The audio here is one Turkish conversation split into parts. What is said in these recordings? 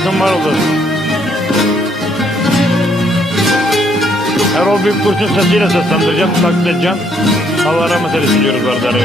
alertin var oldu. Erol Büyük Kurşun sesiyle seslendireceğim, taklit edeceğim. Allah rahmet eylesin diyoruz Bardar'a.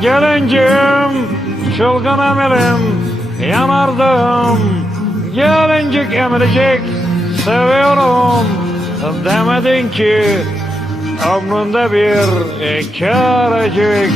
Gelincim, çılgın emelim, yanardım. Gelincik emirecek, seviyorum. Demedin ki, ömründe bir e, kerecik.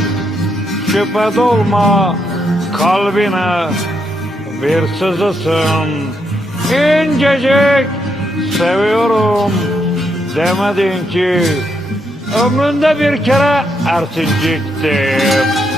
Şüphe dolma kalbine bir sızısın. İncecik seviyorum demedin ki ömründe bir kere ersinciktim.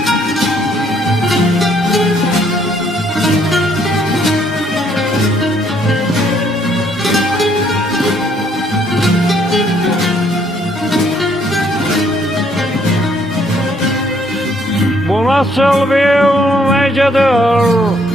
Bu nasıl bir mecedir?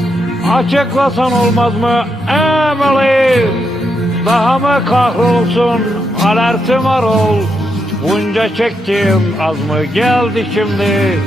Açıklasan olmaz mı? Emily? Daha mı kahrolsun? Alertim ol. Bunca çektim az mı geldi şimdi?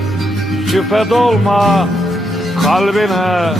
Şüphe dolma kalbine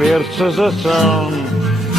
bir sızısın.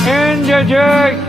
İncecik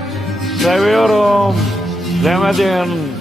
seviyorum demedin.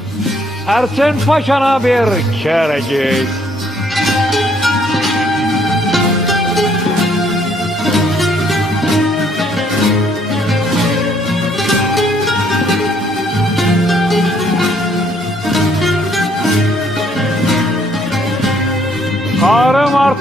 Ersin Paşa'na bir kerecik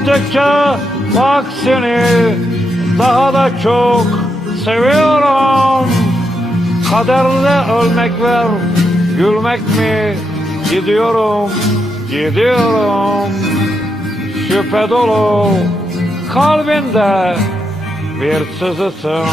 Arttıkça bak seni daha da çok seviyorum. Kaderde ölmek var, gülmek mi? Gidiyorum, gidiyorum. Şüphe dolu kalbinde bir sızısın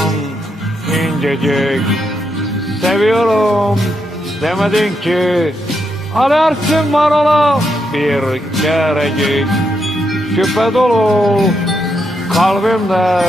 incecik. Seviyorum demedin ki alersin var ola bir kerecik. Şüphe dolu kalbimde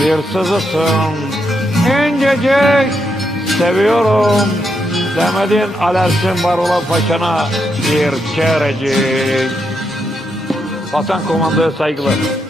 bir sızısın incecik seviyorum demedin alersin var ola paşana bir kerecik. Vatan komandoya saygılar.